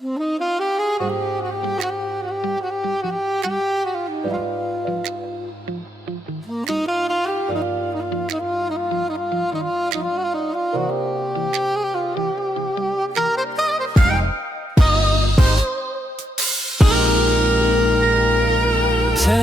เธอ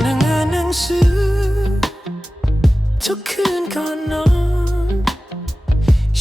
นั่งอ่านหนังสือ ทุกคืนก่อนนอน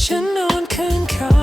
ฉันนอนข้างข้า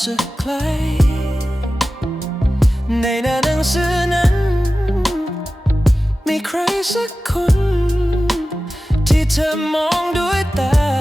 สึกใคร ในหน้าหนังสือนั้น มีใครสักคน ที่เธอมองด้วยตา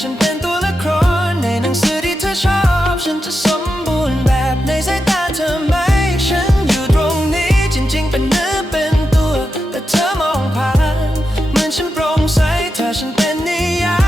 ฉันเป็นตัวละครในหนังสือที่เธอชอบ ฉันจะสมบูรณ์แบบในสายตาเธอไหม ฉันอยู่ตรงนี้จริง ๆ เป็นเนื้อเป็นตัว แต่เธอมองผ่านเหมือนฉันโปร่งใสถ้าฉันเป็นนิยา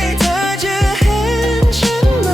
ยเธอจะเห็นฉันไหม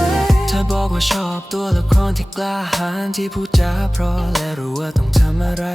เธอบอกว่าชอบตัวละครที่กล้าหาญที่พูดจาเพราะและรู้ว่าต้องทำอะไร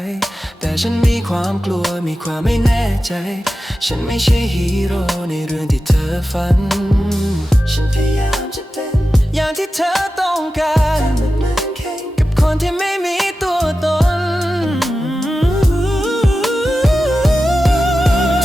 แต่ฉันมีความกลัวมีความไม่แน่ใจ ฉันไม่ใช่ฮีโร่ในเรื่องที่เธอฝัน ฉันพยายามจะเป็นอย่างที่เธอต้องการกับคนที่ไม่มีตัวตน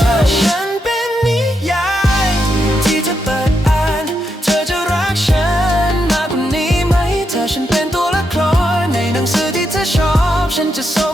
ถ้าฉันเป็นนิยายที่เธอเปิดอ่าน เธอจะรักฉันมากกว่านี้ไหม ถ้าฉันเป็นตัวละครในหนังสือที่เธอชอบ ฉันจะสม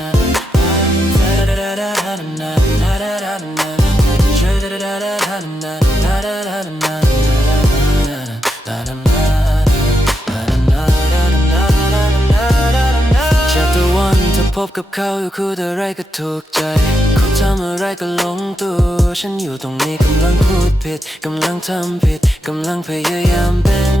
พบกับเขาอยู่คู่อะไรก็ถูกใจเขา ทำอะไรก็ลงตัว ฉันอยู่ตรงนี้กำลังพูดผิด กำลังทำผิด กำลังพยายามเป็น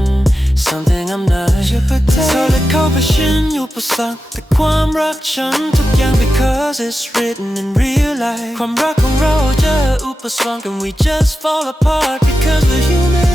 something I'm not เธอและเขาไปฉันอยู่ประสักแต่ความรักฉันทุกอย่าง because it's written in real life ความรักของเราเจออุปสรรค and we just fall apart because we're human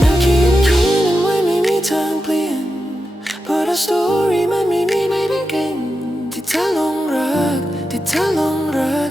แนวคิดคืนนั้นไว้ไม่มีทางเปลี่ยน But a story มันไม่มีไม่ได้เก่งที่เธอลง ที่เธอลงรัก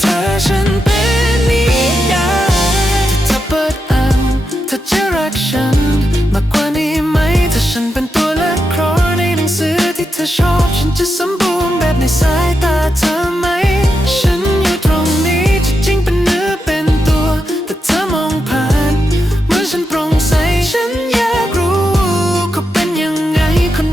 เธอฉันเป็นนิยายถ้าเธอเปิดอ่านเธอจะรักฉัน มากกว่านี้ไหม ถ้าฉันเป็นตัวละครในหนังสือที่เธอชอบ ฉันจะสมบูรณ์แบบในสาย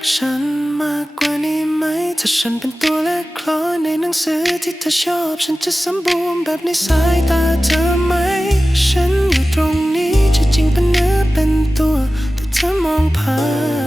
กฉันมากกว่านี้ไหม ถ้าฉันเป็นตัวเลขคล้อในหนังสือที่เธอชอบ ฉันจะสมบูรณ์แบบในสายตาเธอไหม ฉันอยู่ตรงนี้จะจริงเป็นเนื้อเป็นตัว แต่เธอมองผ่าน